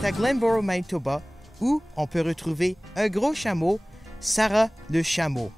C'est à Glenboro, Manitoba, où on peut retrouver un gros chameau, Sarah le chameau.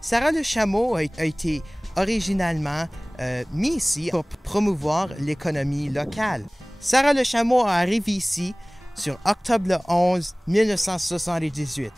Sarah le chameau a, été originalement euh, mis ici pour promouvoir l'économie locale. Sarah le chameau arrive ici sur octobre le 11 1978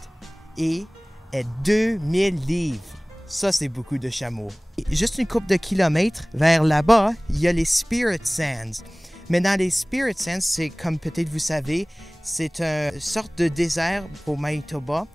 et est 2000 livres. Ça, c'est beaucoup de chameaux. Juste une couple de kilomètres vers là-bas, il y a les Spirit Sands. Mais dans les Spirit Sands, c'est comme peut-être vous savez, c'est une sorte de désert au Manitoba.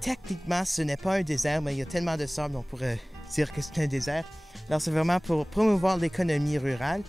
Techniquement, ce n'est pas un désert, mais il y a tellement de sable, on pourrait dire que c'est un désert. Alors, c'est vraiment pour promouvoir l'économie rurale.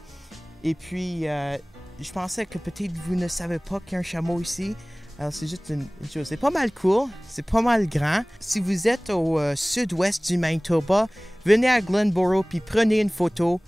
Et puis, euh, je pensais que peut-être vous ne savez pas qu'il y a un chameau ici. Alors, c'est juste une chose. C'est pas mal court, c'est pas mal grand. Si vous êtes au euh, sud-ouest du Manitoba, venez à Glenboro puis prenez une photo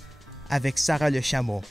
avec Sarah le chameau.